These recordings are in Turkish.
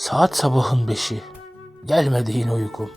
Saat sabahın beşi. Gelmedi yine uykum.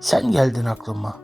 Sen geldin aklıma.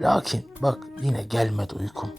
Lakin bak yine gelmedi uykum.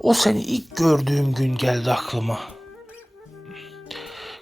O seni ilk gördüğüm gün geldi aklıma.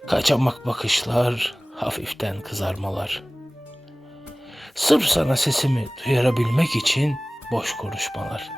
Kaçamak bakışlar, hafiften kızarmalar. Sırf sana sesimi duyarabilmek için boş konuşmalar.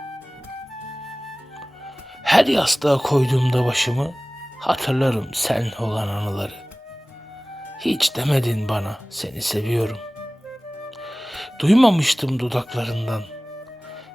Her yastığa koyduğumda başımı hatırlarım sen olan anıları. Hiç demedin bana seni seviyorum. Duymamıştım dudaklarından.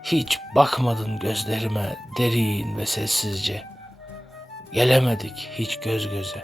Hiç bakmadın gözlerime derin ve sessizce. Gelemedik hiç göz göze.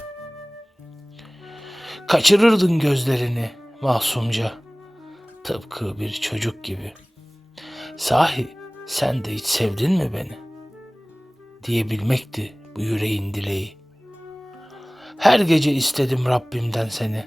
Kaçırırdın gözlerini masumca. Tıpkı bir çocuk gibi. Sahi sen de hiç sevdin mi beni? Diyebilmekti bu yüreğin dileği. Her gece istedim Rabbimden seni.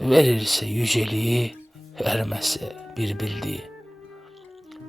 Verirse yüceliği, vermezse bir bildiği.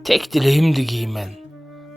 Tek dileğimdi giymen,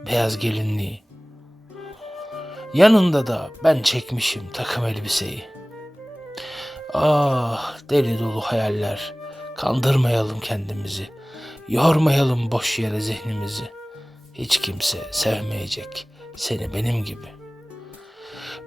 beyaz gelinliği. Yanında da ben çekmişim takım elbiseyi. Ah deli dolu hayaller, kandırmayalım kendimizi. Yormayalım boş yere zihnimizi. Hiç kimse sevmeyecek seni benim gibi.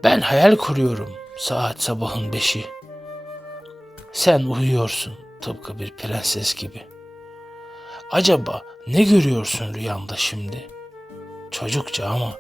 Ben hayal kuruyorum saat sabahın beşi. Sen uyuyorsun tıpkı bir prenses gibi. Acaba ne görüyorsun rüyanda şimdi? Çocukça ama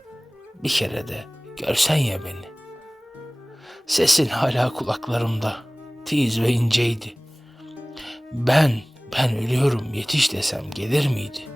bir kere de görsen ya beni. Sesin hala kulaklarımda, tiz ve inceydi. Ben, ben ölüyorum yetiş desem gelir miydi?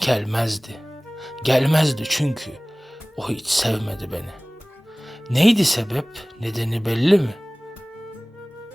Gelmezdi. Gelmezdi çünkü o hiç sevmedi beni. Neydi sebep? Nedeni belli mi?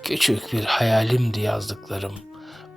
Küçük bir hayalimdi yazdıklarım.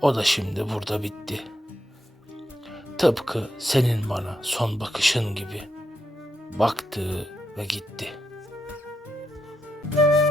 O da şimdi burada bitti. Tıpkı senin bana son bakışın gibi baktı ve gitti. Müzik